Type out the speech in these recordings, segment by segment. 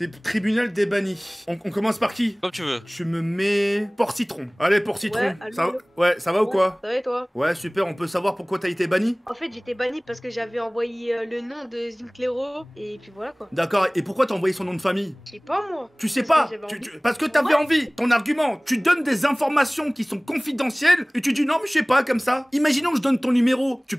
T'es tribunal des bannis. On, on commence par qui? Comme tu veux. Je me mets Port Citron. Allez, Port Citron. Ouais, ça, va- allô. ouais, ça va ou quoi? Ça va et toi? Ouais, super. On peut savoir pourquoi t'as été banni? En fait, j'étais banni parce que j'avais envoyé euh, le nom de Zinclero et puis voilà quoi. D'accord. Et pourquoi t'as envoyé son nom de famille? Je sais pas moi. Tu sais Parce pas que j'avais tu- envie. tu- Parce que t'avais envie. Ton argument. Tu donnes des informations qui sont confidentielles et tu dis non, mais je sais pas, comme ça. Imaginons que je donne ton numéro. Tu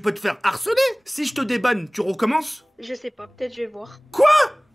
peux te faire harceler. Si je te débanne, tu recommences? Je sais pas, peut-être je vais voir.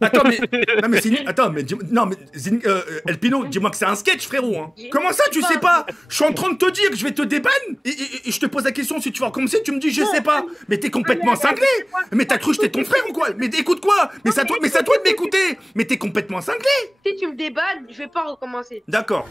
Attends, mais. Non, mais c'est. une- Attends, mais. Non, mais. Zin- euh, euh, Elpino, dis-moi que c'est un sketch, frérot. Hein. Comment ça, tu sais pas? Je suis en train de te dire que je vais te débanne et, et- et je te pose la question si tu vas recommencer. Tu me dis, je sais pas. Mais t'es complètement cinglé. Mais t'as cru que j'étais ton frère ou quoi? Mais écoute quoi? Mais à toi, mais c'est à toi de m'écouter. Mais t'es complètement cinglé. Si tu me débannes, je vais pas recommencer. D'accord.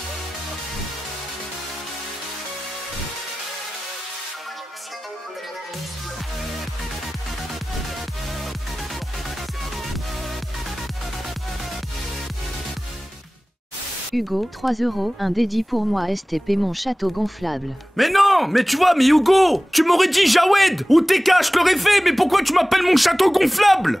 Hugo, 3 euros, un dédit pour moi STP mon château gonflable. Mais non Mais tu vois, mais Hugo Tu m'aurais dit Jawed ou TK, je l'aurais fait, mais pourquoi tu m'appelles mon château gonflable?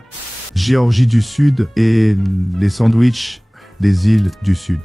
Géorgie du Sud et les sandwichs des îles du Sud.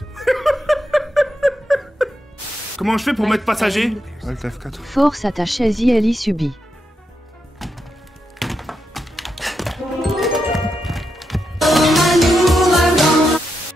Comment je fais pour mettre passager? Alt F4. Force à ta chaise ILI subie.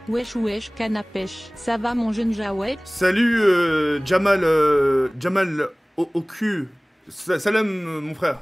Wesh wesh canne à pêche. Ça va mon jeune Jawed? Salut euh, Jamal, euh, Jamal au, au cul. Sa- Salam mon frère.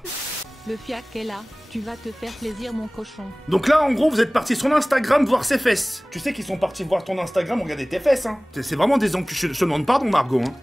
Le fiac est là. Tu vas te faire plaisir mon cochon. Donc là en gros vous êtes partis sur Instagram voir ses fesses. Tu sais qu'ils sont partis voir ton Instagram regarder tes fesses hein. C'est- vraiment des enculés. Je, te demande pardon Margot hein.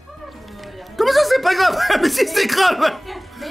Comment ça c'est pas grave? Mais si c'est grave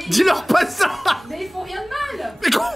Dis-leur pas ça Mais ils font rien de mal Mais comment?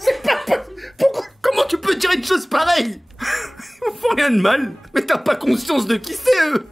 C'est pas possible. Pourquoi? Peux dire une chose pareille Ils font rien de mal Mais t'as pas conscience de qui c'est eux.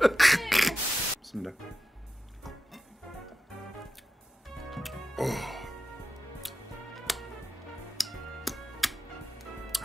Oh.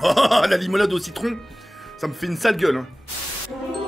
Ah, la limonade au citron, ça me fait une sale gueule. hein.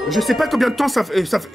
Je sais pas combien de temps ça fait. Ça fait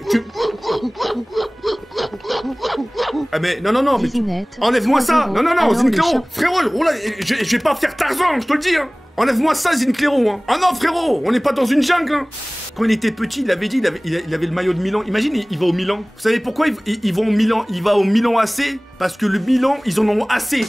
Ah mais non non non mais tu-. Enlève-moi 3 ça. Non, non, non, Zinclero Frérot, oh là, je, je vais pas faire Tarzan, je te le dis hein Enlève-moi ça, Zinclero hein Ah non, frérot, on n'est pas dans une jungle hein Quand il était petit, il avait dit, il avait, il il le maillot de Milan. Imagine, il, il va au Milan. Vous savez pourquoi ils il, ils vont au Milan Il va au Milan AC Parce que le Milan, ils en ont assez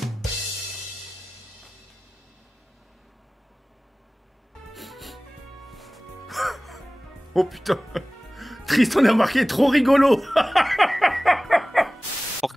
Oh putain Tristan a marqué trop rigolo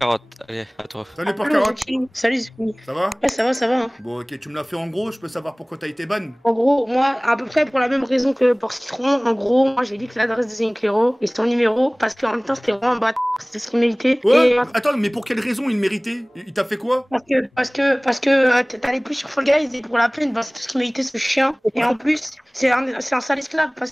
carotte. Allez, à toi. Salut pour Allô, carotte. Salut. Ça va? Ouais, ça va, ça va. hein. Bon ok, tu me l'as fait en gros, je peux savoir pourquoi t'as été ban? En gros, moi, à peu près pour la même raison que pour Citron, en gros, moi j'ai dit que l'adresse de Zinclero et son numéro, parce qu'en même temps c'était vraiment un bâtard, c'était ce qu'il méritait. Ouais, Et attends, mais pour quelle raison il méritait? Il il t'a fait quoi? Parce que, parce que, parce que euh, t'es allé plus sur Fall Guys et pour la peine, bah, c'est tout ce qu'il méritait ce chien. Et en plus, c'est un, c'est un sale esclave parce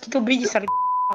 qu'il t'obéit, sale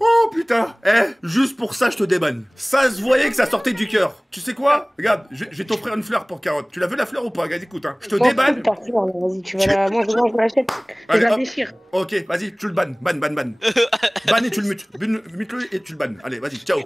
Oh putain Eh, juste pour ça, je te débanne. Ça se voyait que ça sortait du cœur. Tu sais quoi? Regarde, je, je vais t'offrir une fleur pour carotte. Tu la veux la fleur ou pas? Regarde, écoute, hein. Je te débanne. Vas-y, tu vas la. Moi, je, moi, je l'achète. Je Allez, la déchire. Ok, vas-y, tu le bannes. Ban, ban, ban. ban et tu le mutes. Mute-le et tu le bannes. Allez, vas-y, ciao.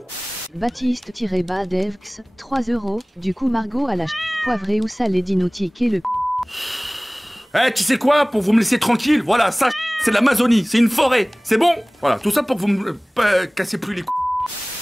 Baptiste-Badevx, 3 euros. Du coup Margot à la ch... poivrée ou salée et le Eh, tu sais quoi? Pour vous me laisser tranquille, voilà, ça, c'est l'Amazonie, c'est une forêt. C'est bon? Voilà, tout ça pour que vous me pas casser plus les couilles.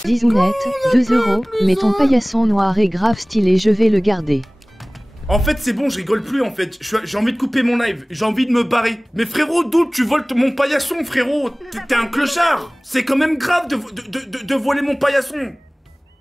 Dizounette, 2 euros. Mais ton paillasson noir est grave stylé, je vais le garder. En fait, c'est bon, je rigole plus en fait. J'ai envie de couper mon live. J'ai envie de me barrer. Mais frérot, d'où tu voles mon paillasson, frérot? T'es- T'es un clochard. C'est quand même grave de, de, de- de voler mon paillasson.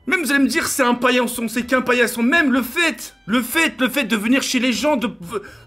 Même vous allez me dire c'est un paillasson, c'est qu'un paillasson. Même le fait, le fait, le fait de venir chez les gens, de,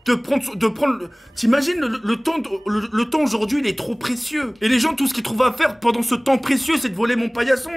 de prendre, de prendre. T'imagines le, temps, aujourd'hui, il est trop précieux. Et les gens, tout ce qu'ils trouvent à faire pendant ce temps précieux, c'est de voler mon paillasson.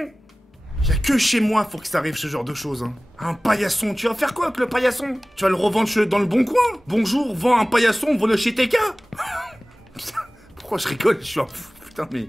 Y'a que chez moi, faut que ça arrive ce genre de choses. Hein. Un paillasson, tu vas faire quoi avec le paillasson? Tu vas le revendre dans le bon coin? Bonjour, vends un paillasson, vends-le chez TK Pourquoi je rigole Je suis un fou. Putain, mais.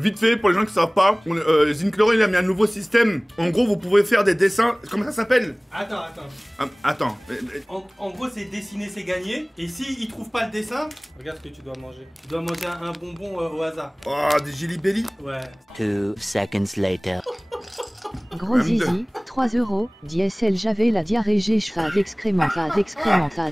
Vite fait, pour les gens qui savent pas, on- euh, il a mis un nouveau système. En gros, vous pouvez faire des dessins. Comment ça s'appelle? Attends, attends. Ah, Attends. mais- mais- En, en gros, c'est dessiner, c'est gagner. Et si il trouve pas le dessin, regarde ce que tu dois manger. Tu dois manger un, un bonbon euh, au hasard. Oh, des Jelly Belly Ouais. Two seconds later. Gros Même zizi, 3 euros, DSL j'avais la diarrhée j'ai cheval d'excrément, tas d'excrément, tas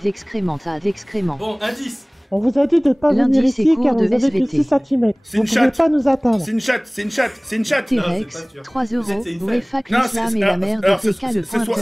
d'excrément, tas d'excrément. Bon, indice. On vous a dit de ne pas venir ici car de vous avez que SVT. 6 cm. C'est Vous une ne pouvez chatte. pas nous atteindre. C'est une chatte, c'est une chatte, c'est une chatte. T-Rex, c'est pas sûr. 3 euros, Non, l'islam c'est- et la mère de c'est- TK le coco.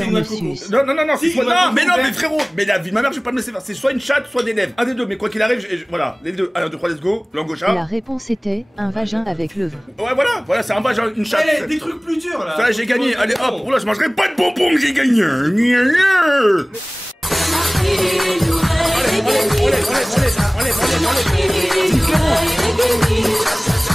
Non, non, non, non, Non, mais non, mais frérot, mais la vie de ma mère, je vais pas me laisser faire. C'est soit une chatte, soit des lèvres. Un des deux, mais quoi qu'il arrive, voilà, les deux. Allez, 1, 2, 3, let's go. Langue gauche. La réponse était un vagin avec le vin. Ouais, voilà, voilà, c'est un vagin, une chatte. Eh, des trucs plus durs là. Ça, j'ai gagné. Allez, hop, là, je mangerai pas de bonbons, j'ai gagné.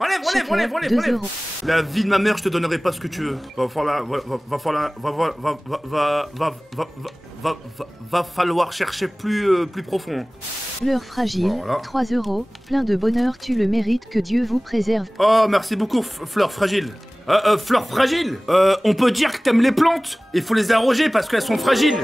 Enlève, enlève, enlève, enlève, 2 enlève. La vie de ma mère, je te donnerai pas ce que tu veux. Va falloir, va, va, va falloir, va, va, va, va, va, va, va, va, va, va falloir chercher plus, euh, plus profond. Fleur fragile, Voilà. 3 euros, plein de bonheur tu le mérites que Dieu vous préserve. Oh, merci beaucoup, Fleur Fragile. Euh, euh, Fleur Fragile euh, On peut dire que t'aimes les plantes Il faut les arroger parce qu'elles sont fragiles.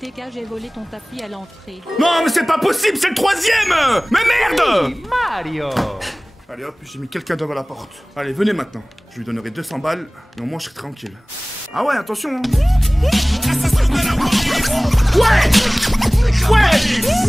TK, j'ai volé ton tapis à l'entrée. Non, mais c'est pas possible, c'est le troisième Mais merde Mario Allez hop, j'ai mis quelqu'un devant la porte. Allez, venez maintenant. Je lui donnerai 200 balles et au moins je serai tranquille. Ah ouais, attention hein. Ouais Ouais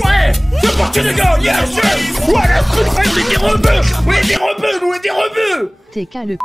Ouais C'est parti les gars Yes yes Ouais, la truc, on est des rebeux On est des rebeux, on est des rebeux TK le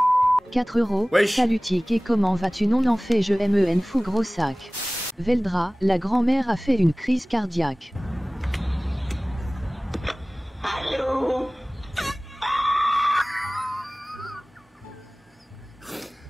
4 euros, Wesh. salutique et comment vas-tu? Non en fait je MEN fou gros sac. Veldra, la grand-mère a fait une crise cardiaque.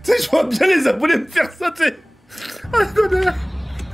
Tu sais, je vois bien les abonnés me faire. Oh, le connard.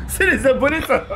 C'est les abonnés, ça.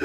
Oh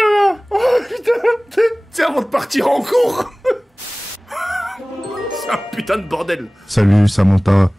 là là. Oh putain. Sais, avant de partir en cours. C'est un putain de bordel. Salut Samantha.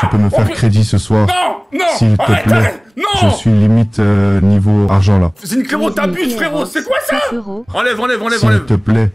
Tu peux me faire crédit ce soir Non, non. S'il te plaît. arrête. Je Non. suis limite euh, niveau argent là. C'est une cléro, t'abuses, frérot. C'est quoi ça 5 euros, Enlève, enlève, enlève, S'il enlève. te plaît.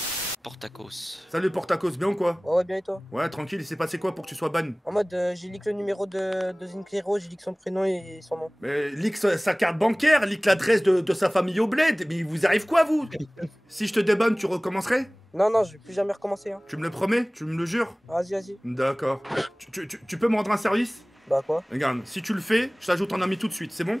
Portacos. Salut Portacos, bien ou quoi Ouais, bien et toi Ouais, tranquille, il s'est passé quoi pour que tu sois ban En mode, euh, j'ai leak le numéro de, de Zinclero, j'ai leak son prénom et son nom. Mais leak sa, sa carte bancaire, leak l'adresse de, de sa famille au bled. Mais il vous arrive quoi, vous Si je te débanne, tu recommencerais Non, non, je vais plus jamais recommencer. Hein. Tu me le promets? Tu me le jures? Vas-y, vas-y. D'accord. Tu, tu- tu- tu peux me rendre un service? Bah quoi Regarde, si tu le fais, je t'ajoute en ami tout de suite, c'est bon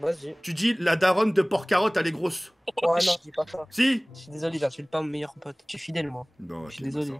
Vas-y. Tu dis la daronne de Porc-Carotte, elle est grosse. Ouais, non, je dis pas ça. Si Je suis désolé, là, je suis pas mon meilleur pote. Je suis fidèle, moi. Non, Je suis désolé.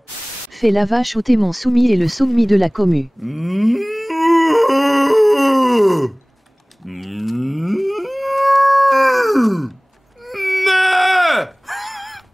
fais la vache au témon soumis et le soumis de la commu. Mmh. Mmh.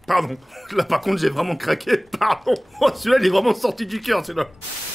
Non Pardon. Là, par contre, j'ai vraiment craqué. Pardon. Oh, celui-là, il est vraiment sorti du cœur, celui-là.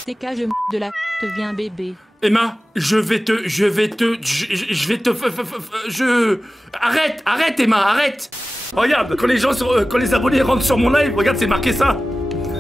TK, je m de la te viens bébé. Emma, je vais te, je vais te, je, vais te, f- f- f- je, arrête, arrête Emma, arrête. Regarde, quand les gens, sur- euh, quand les abonnés rentrent sur mon live, regarde, c'est marqué ça,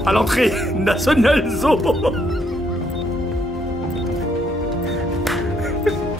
à l'entrée, National Zoo.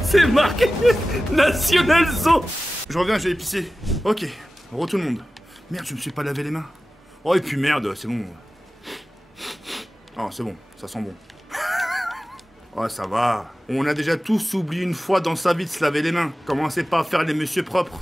C'est marqué National Zoo. Je reviens, je vais épicer. Ok, re tout le monde. Merde, je me suis pas lavé les mains. Oh et puis merde, c'est bon. Oh, c'est bon, ça sent bon. Oh, ça va. On a déjà tous oublié une fois dans sa vie de se laver les mains. Commencez pas à faire les messieurs propres.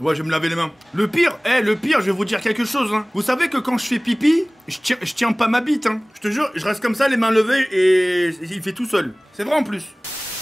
Ouais, je vais me laver les mains. Le pire, eh, le pire, je vais vous dire quelque chose, hein. Vous savez que quand je fais pipi, je tiens, je tiens pas ma bite, hein. Je te jure, je reste comme ça, les mains levées, et il fait tout seul. C'est vrai en plus.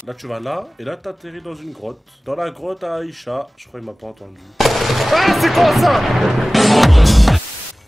Là, tu vas là, et là, t'atterris dans une grotte. Dans la grotte à Aïcha, je crois qu'il m'a pas entendu. Ah, c'est quoi ça?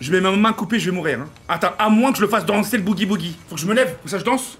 Je mets ma main coupée, je vais mourir. Hein. Attends, à moins que je le fasse danser le boogie boogie. Faut que je me lève, comme ça je danse.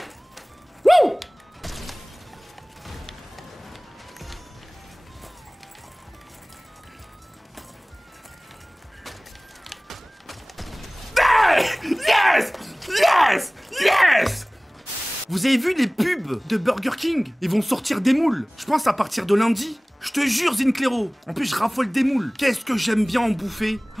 Ils vont sortir des moules. Je pense à partir de lundi. Je te jure, Zinclero. En plus, je raffole des moules. Qu'est-ce que j'aime bien en bouffer.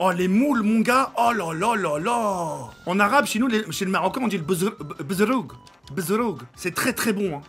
Oh, les moules, mon gars. Oh là là là là. En arabe, chez nous, les- chez le Marocain, on dit le bezr- bezroug. Bezroug. C'est très très bon. Hein.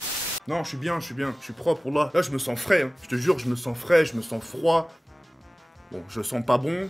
Non, je suis bien, je suis bien. Je suis propre, là. Là, je me sens frais. hein. Je te jure, je me sens frais, je me sens froid. Bon, je sens pas bon,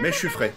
mais je suis frais.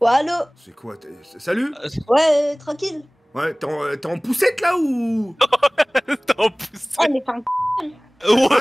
Ouais, allô? C'est quoi Salut? Ouais, euh, tranquille. Ouais, t'es en, en, poussette là ou T'es en poussette Oh, mais t'es en Ouais,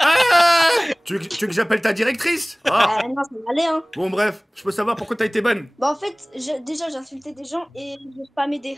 ah ah tu, veux, que j'appelle ta directrice ah. euh, Non, ça va hein. Bon, bref, je peux savoir pourquoi t'as été bonne Bah, en fait, je, déjà, j'insultais des gens et je spammais des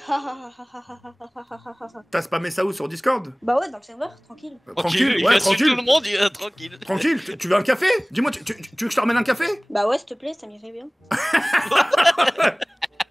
T'as spammé ça où sur Discord Bah, ouais, dans le serveur, tranquille. Euh, tranquille, ouais, tranquille. tout le monde, tranquille. Tranquille, tu, veux un café Dis-moi, tu, veux que je te ramène un café Bah, ouais, s'il te plaît, ça m'irait bien.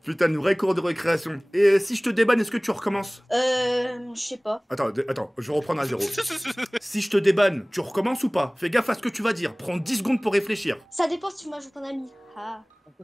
Putain, une vraie cour de récréation. Et si je te débanne, est-ce que tu recommences? Euh, je sais pas. Attends, attends, je vais reprendre à zéro. si je te débanne, tu recommences ou pas? Fais gaffe à ce que tu vas dire. Prends 10 secondes pour réfléchir. Ça dépend si tu m'ajoutes un ami. Ah.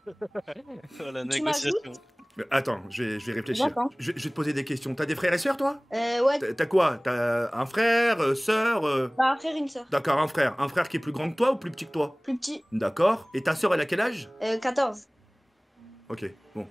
Oh, la Tu négociation. Mais attends, je vais, je vais réfléchir. D'accord. Je, je vais te poser des questions. T'as des frères et sœurs, toi? Euh, ouais, T'as- T'as quoi? T'as un frère, euh, sœur euh, bah, un frère et une sœur. D'accord, un frère. Un frère qui est plus grand que toi ou plus petit que toi? Plus petit. D'accord. Et ta sœur, elle a quel âge? Euh, 14. Ok, bon.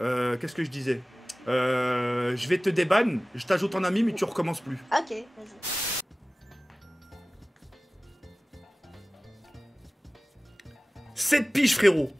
Euh, Qu'est-ce que je disais? Euh, Je vais te débanne, je t'ajoute en ami, mais tu recommences plus. Ok, vas-y. Sept piges, frérot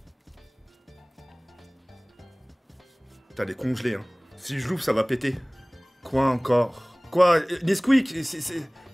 T'as des congelés, hein. Si je l'ouvre, ça va péter. Quoi encore? Quoi? Euh, Nesquik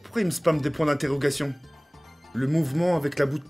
Pourquoi il me spamme des points d'interrogation? Le mouvement avec la bout...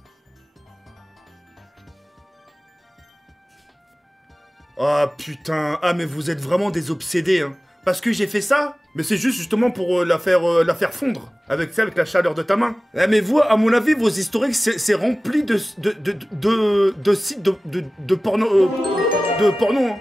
Ah putain Ah mais vous êtes vraiment des obsédés, hein Parce que j'ai fait ça Mais c'est juste justement pour euh, la, faire, euh, la faire fondre Avec ça, avec la chaleur de ta main Ah mais vous, à mon avis, vos historiques, c'est rempli de, de, de, de, sites de, de, de porno... euh, de porno, hein.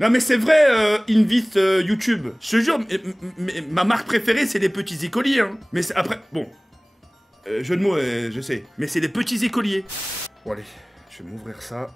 Non mais c'est vrai, euh, Invite YouTube. Je te jure, ma marque préférée, c'est les petits écoliers, hein. Mais après... Bon. Euh, jeu de mots, je sais. Mais c'est les petits écoliers. Bon allez, je vais m'ouvrir ça.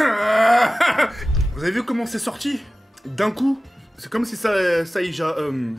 Vous avez vu comment c'est sorti? D'un coup C'est comme si ça, ça y euh,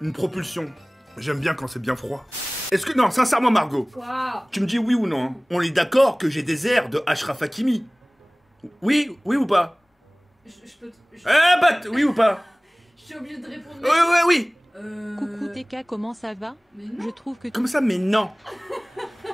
une propulsion. J'aime bien quand c'est bien froid. Est-ce que... Non, sincèrement, Margot. Tu me dis oui ou non hein? On est d'accord que j'ai des airs de Ashraf Hakimi Oui Oui ou pas? Je, je peux. Je, Eh bah, oui ou pas? Je suis obligée de répondre. Oui, oui, oui Euh... Coucou TK, comment ça va? Mais non. Je trouve que tu Comme ça, mais non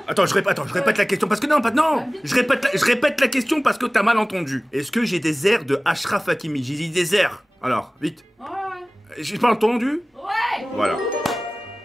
Attends, je répète, attends, je répète la question parce que non, pas non. Je répète, la, je répète la question parce que t'as mal entendu. Est-ce que j'ai des airs de Ashraf Hakimi? J'ai dit des airs. Alors, vite. Ouais, ouais. J'ai pas entendu? Ouais Voilà.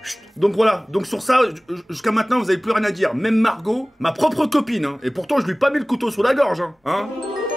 Chut. Donc voilà, donc sur ça, jusqu'à maintenant, vous avez plus rien à dire. Même Margot, ma propre copine, hein, et pourtant je lui ai pas mis le couteau sous la gorge, hein, hein?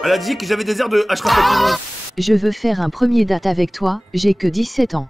Elle a dit que j'avais des airs de Ashraf Hakimi. Je veux faire un premier date avec toi, j'ai que 17 ans.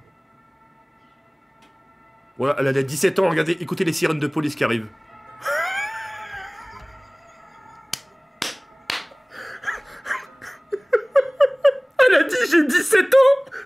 Voilà, elle a 17 ans, regardez, écoutez les sirènes de police qui arrivent.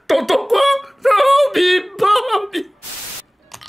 T'entends quoi? Bambi, Bambi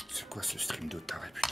C'est quoi ce stream de taré, putain?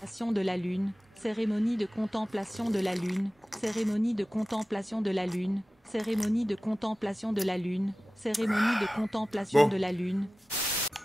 Contemplation de la lune, cérémonie de contemplation de la lune, cérémonie de contemplation de la lune, cérémonie de contemplation de la lune, cérémonie de contemplation Bon. de la lune.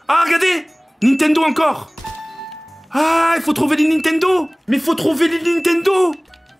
Ah, regardez! Nintendo encore! Ah, il faut trouver les Nintendo! Mais il faut trouver les Nintendo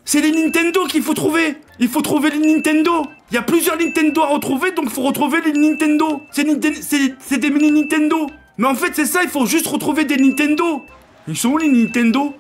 C'est les Nintendo qu'il faut trouver. Il faut trouver les Nintendo. Il y a plusieurs Nintendo à retrouver, donc il faut retrouver les Nintendo. C'est Ninten- des mini Nintendo. Mais en fait, c'est ça, il faut juste retrouver des Nintendo. Ils sont où les Nintendo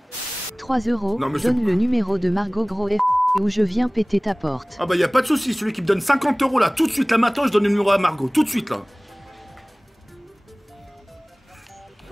3 euros, Non, mais c'est- donne le numéro de Margot Gros F où je viens péter ta porte. Ah bah y a pas de souci, celui qui me donne 50 euros là, tout de suite, là maintenant, je donne le numéro à Margot, tout de suite là.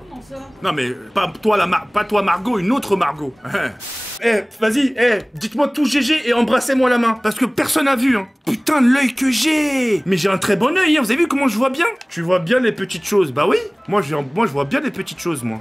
Comment ça? Non mais pas toi la Mar- pas toi Margot, une autre Margot. Eh, vas-y, eh, dites-moi tout GG et embrassez-moi la main parce que personne n'a vu hein. Putain l'œil que j'ai. Mais j'ai un très bon œil, hein. vous avez vu comment je vois bien? Tu vois bien les petites choses. Bah oui. Moi je moi je vois bien les petites choses moi.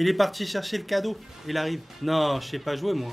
Il est parti chercher le cadeau. Il arrive. Non, je sais pas jouer moi.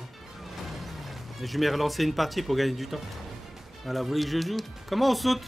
Je vais relancer une partie pour gagner du temps. Voilà, vous voulez que je joue? Comment on saute?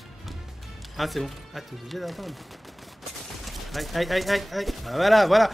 Ah, c'est bon. Ah, t'es obligé d'attendre. Aïe, aïe, aïe, aïe, aïe. Ah, voilà, voilà.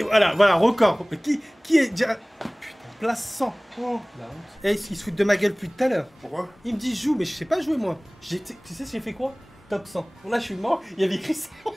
Voilà, voilà, record. Qui, qui est déjà... Putain, place 100. Oh, la honte. Eh, il se fout de ma gueule depuis tout à l'heure. Pourquoi? Il me dit joue, mais je sais pas jouer moi. Tu sais, j'ai fait quoi? Top 100. Bon, là, je suis mort, il y avait écrit 100.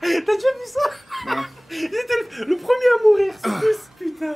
T'as déjà vu ça? Il était le, premier à mourir, c'est putain.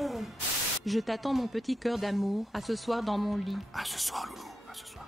Je t'attends mon petit cœur d'amour, à ce soir dans mon lit. À ce soir, loulou, à ce soir.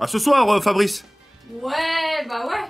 À ce soir, euh, Fabrice. Ouais, bah ouais.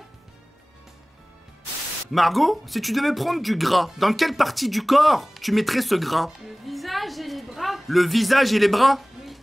Margot, si tu devais prendre du gras, dans quelle partie du corps tu mettrais ce gras? Le visage et les bras. Le visage et les bras?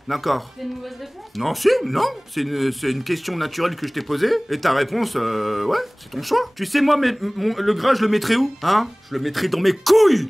D'accord. C'est une mauvaise réponse? Non, si, non, c'est une, question naturelle que je t'ai posée, et ta réponse, euh, ouais, c'est ton choix. Tu sais, moi, mais, mon- le gras, je le mettrais où? Hein? Je le mettrais dans mes couilles.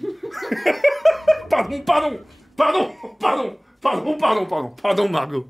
Pardon, pardon, pardon, pardon, pardon, pardon, pardon, pardon, Margot.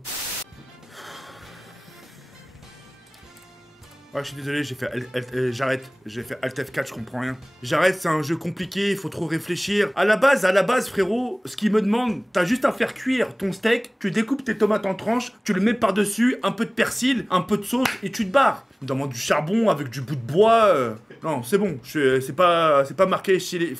Ouais, je suis désolé, j'ai fait. Euh, J'arrête. J'ai fait Alt F4, je comprends rien. J'arrête, c'est un jeu compliqué, il faut trop réfléchir. À la base, à la base, frérot, ce qu'il me demande, t'as juste à faire cuire ton steak, tu découpes tes tomates en tranches, tu le mets par-dessus, un peu de persil, un peu de sauce, et tu te barres. Il demande du charbon avec du bout de bois. euh. Non, c'est bon, c'est pas, pas marqué chez les,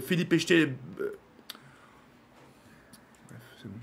Philippe Echeté. euh. Bref, c'est bon.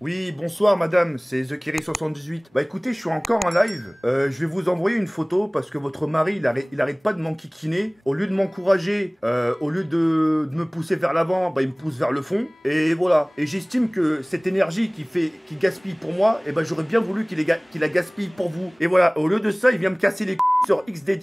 Oui, bonsoir madame, c'est TheKiri78. Bah écoutez, je suis encore en live. Euh, je vais vous envoyer une photo parce que votre mari, il arrête, il arrête pas de m'enquiquiner. Au lieu de m'encourager, euh, au lieu de, de me pousser vers l'avant, bah il me pousse vers le fond. Et voilà. Et j'estime que cette énergie qui fait, qui gaspille pour moi, et ben j'aurais bien voulu qu'il qu'il la gaspille pour vous. Et voilà, au lieu de ça, il vient me casser les couilles sur XD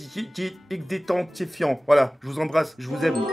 XD Voilà, je vous embrasse, je vous aime.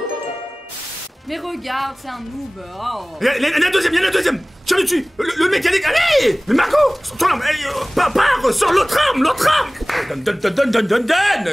Mais regarde, c'est un noob. Oh. Il y a un deuxième, il y a un deuxième. Tiens le dessus. Le, mécanique, allez Mais Marco, ton arme, eh, euh, pars, sors l'autre arme, l'autre arme. Donne, donne, donne, donne, donne,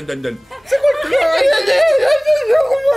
donne, donne. C'est quoi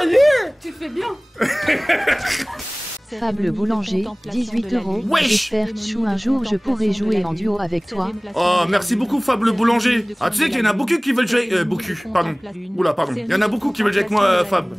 le Tu fais bien. Fable Boulanger, 18 euros. Wesh Chou un jour je pourrai jouer en duo avec toi. Oh, merci beaucoup Fable le boulanger Ah, tu sais qu'il y en a beaucoup qui veulent jouer... Euh, beaucoup, pardon. Oula, pardon. Il y en a beaucoup qui veulent jouer avec moi, euh, Fab.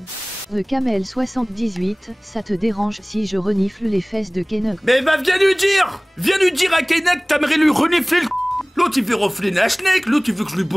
The Camel 78, ça te dérange si je renifle les fesses de Kenok Mais bah, viens lui dire Viens lui dire à Keinec, t'aimerais lui renifler le c***. L'autre, il veut refler la schneck, l'autre, il veut que je lui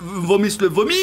vomisse le vomi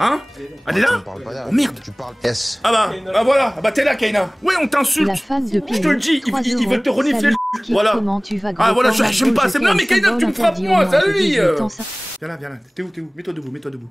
Hein Elle est là Oh merde Tu parles S. Ah bah, bah voilà, ah bah t'es là Kaina Ouais, on t'insulte Je te le dis, il, il- il veut te renifler le c***. Voilà Comment tu vas Ah voilà, j'aime pas, c'est non mais Kaina, tu me frappes moi, salut 18 ans, ça- Viens là, viens là, t'es où, t'es où Mets-toi debout, mets-toi debout.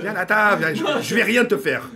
Viens là, attends, viens, je, je vais rien te faire.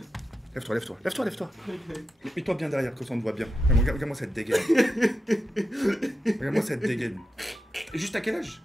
Lève-toi, lève-toi, lève-toi, lève-toi. Mets-toi bien derrière, comme ça on te voit bien. Regarde- Regarde-moi cette dégaine. Regarde-moi cette dégaine. Et Juste à quel âge?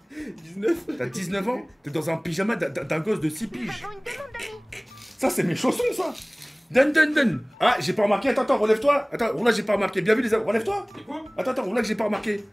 19. T'as 19 ans? T'es dans un pyjama d'un gosse de 6 piges. Ça, c'est mes chaussons, ça. Donne, donne, donne Ah, j'ai pas remarqué, attends, attends, relève-toi. Attends, là, j'ai pas remarqué, bien vu les amis, relève-toi Attends, attends, là, que j'ai pas remarqué.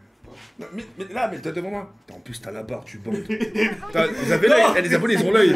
Non, mais, mais là, mais t'es devant moi. En plus, t'as la barre, tu bandes. T'as- Les abonnés, eh, les abonnés, ils ont l'œil.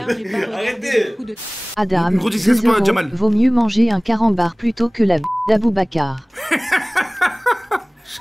Arrêtez. Adam, Une grosse discussion 12 pour euros, Jamal. vaut mieux manger un carambar plutôt que la b d'Abou Bakar.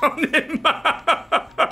J'en ai marre.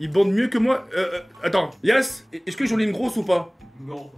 Ils bandent mieux que moi. Euh, euh, Attends, Yas, est-ce que j'en ai une grosse ou pas? Non.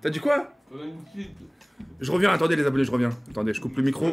T'as dit quoi? Je reviens, attendez les abonnés, je reviens. Attendez, je coupe le micro.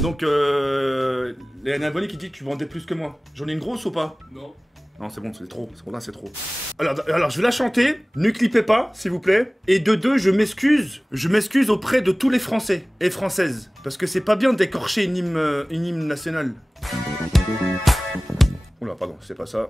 Donc, euh. Il y a un abonné qui dit que tu vendais plus que moi. J'en ai une grosse ou pas? Non. Non, c'est bon, c'est trop. Là, c'est trop. Alors, alors, je vais la chanter. Ne clippez pas, s'il vous plaît. Et de deux, je m'excuse. Je m'excuse auprès de tous les Français et Françaises. Parce que c'est pas bien d'écorcher une hymne, euh, une hymne nationale. Pardon, c'est pas ça.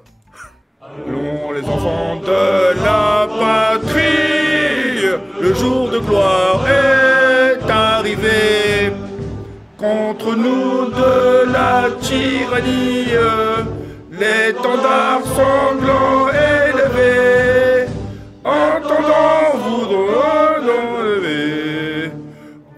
Allons les enfants de la patrie, le jour de gloire est arrivé. Contre nous de la tyrannie, l'étendard sanglant élevé. Entendant vous lever,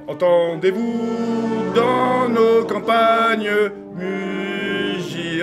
entendez-vous dans nos campagnes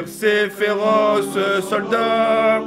ces féroces soldats.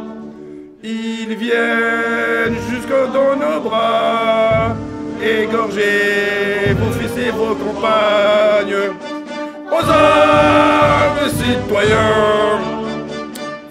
Ils viennent jusque dans nos bras, égorger vos fils et vos compagnes. aux hommes citoyens,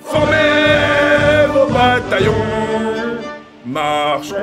formez vos bataillons, marchons,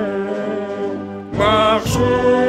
marchons,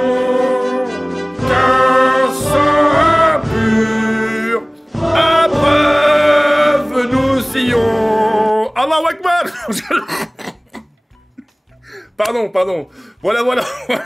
Pardon, pardon. Voilà, voilà.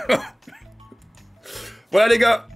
voilà les gars.